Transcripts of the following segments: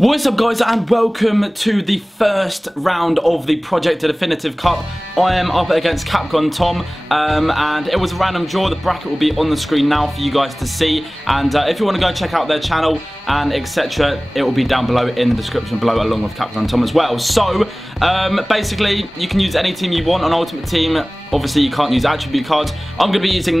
What's up guys and welcome to the first round of the Project Definitive Cup. I am up against Capgun Tom um, and it was a random draw. The bracket will be on the screen now for you guys to see and uh, if you want to go check out their channel and etc it will be down below in the description below along with Capgun Tom as well. So um, basically you can use any team you want on Ultimate Team. Obviously you can't use attribute cards. I'm going to be using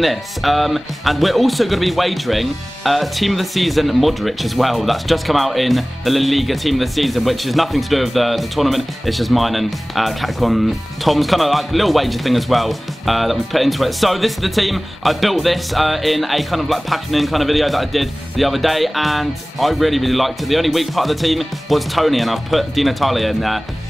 this um, and we're also going to be wagering uh, Team of the Season Modric as well. That's just come out in the La Liga Team of the Season, which is nothing to do with the, the tournament. It's just mine and uh, Capgun Tom's kind of like little wager thing as well uh, that we put into it. So this is the team. I built this uh, in a kind of like packing in kind of video that I did the other day, and I really, really liked it. The only weak part of the team was Toni, and I've put Di Natale in there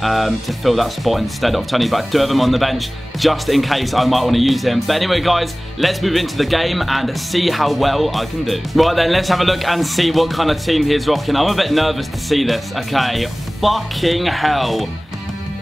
um, to fill that spot instead of Toni, but I do have him on the bench just in case I might want to use him. But anyway, guys, let's move into the game and see how well I can do. Right then, let's have a look and see what kind of team he is rocking. I'm a bit nervous to see this. Okay, fucking hell.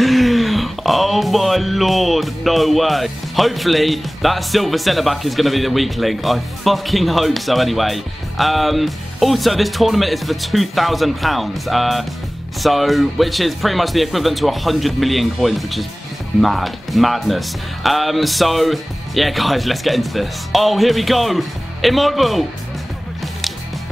oh my lord, no way. Hopefully, that silver centre back is going to be the weak link. I fucking hope so anyway. Um, also, this tournament is for £2,000. Uh, so, which is pretty much the equivalent to 100 million coins, which is mad, madness. Um, so, yeah, guys, let's get into this. Oh, here we go. Immobile.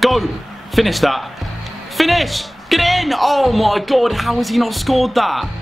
Go. Finish that. Finish. Get in. Oh, my God. How has he not scored that?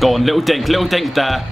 Go on, little dink, little dink there.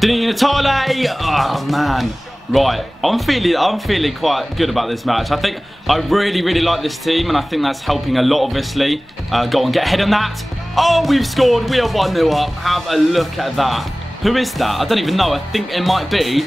Di Natale. Oh, man. Right, I'm feeling I'm feeling quite good about this match. I think I really, really like this team, and I think that's helping a lot, obviously. Uh, go on, get ahead on that. Oh, we've scored. We are 1-0 up. Have a look at that. Who is that? I don't even know. I think it might be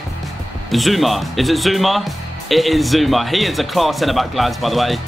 Zouma. Is it Zouma? It is Zouma. He is a class centre-back, lads, by the way.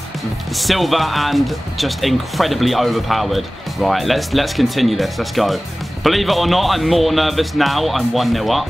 Silver and just incredibly overpowered. Right, let's let's continue this. Let's go. Believe it or not, I'm more nervous now. I'm 1-0 up.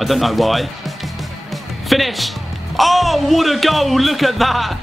I don't know why. Finish. Oh, what a goal. Look at that.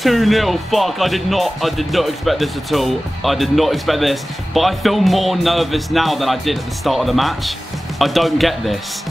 2-0. Fuck, I did not I did not expect this at all. I did not expect this. But I feel more nervous now than I did at the start of the match. I don't get this.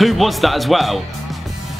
Who was that as well?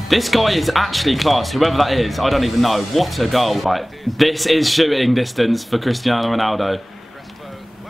This guy is actually class, whoever that is. I don't even know. What a goal. Right, this is shooting distance for Cristiano Ronaldo.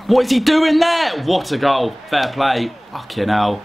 What is he doing there? What a goal. Fair play. Fucking hell.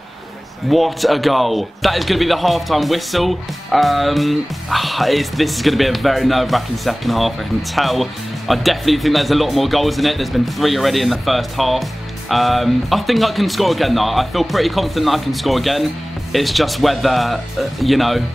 What a goal. That is going to be the halftime whistle. Um, this is going to be a very nerve-wracking second half, I can tell. I definitely think there's a lot more goals in it. There's been three already in the first half. Um, I think I can score again though. I feel pretty confident that I can score again. It's just whether, uh, you know,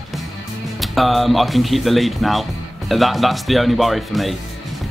um, I can keep the lead now. That, that's the only worry for me.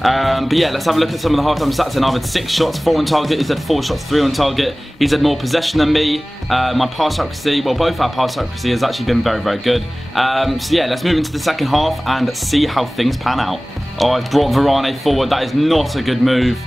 Um, but yeah, let's have a look at some of the halftime stats. And I've had six shots, four on target. He's had four shots, three on target. He's had more possession than me. Uh, my pass accuracy, well, both our pass accuracy has actually been very, very good. Um, so yeah, let's move into the second half and see how things pan out. Oh, I've brought Varane forward. That is not a good move.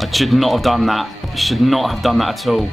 I should not have done that. Should not have done that at all.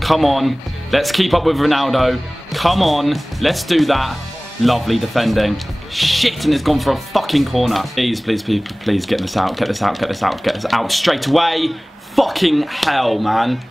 Come on. Let's keep up with Ronaldo. Come on. Let's do that. Lovely defending. Shit, and it's gone for a fucking corner. Please, please, please, please get this out, get this out, get this out, get this out straight away. Fucking hell, man.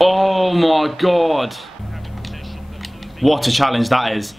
Oh my god. What a challenge that is.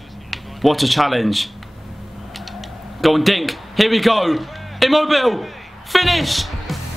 What a challenge. Go on, Dink. Here we go. Immobile. Finish.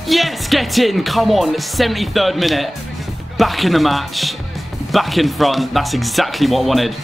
Yes, get in. Come on. 73rd minute. Back in the match. Back in front. That's exactly what I wanted.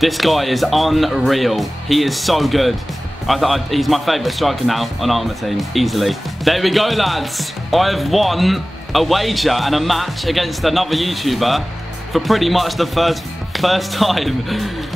This guy is unreal. He is so good. I thought he's my favourite striker now on Ultimate Team, easily. There we go, lads. I've won a wager and a match against another YouTuber for pretty much the first first time.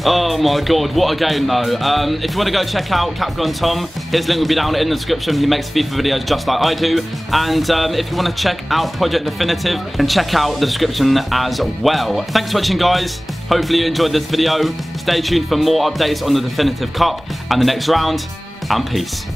Oh my god, what a game though. Um, if you want to go check out Capgun Tom, his link will be down in the description. He makes FIFA videos just like I do. And um, if you want to check out Project Definitive, then check out the description as well. Thanks for watching guys. Hopefully you enjoyed this video. Stay tuned for more updates on the Definitive Cup and the next round, and peace.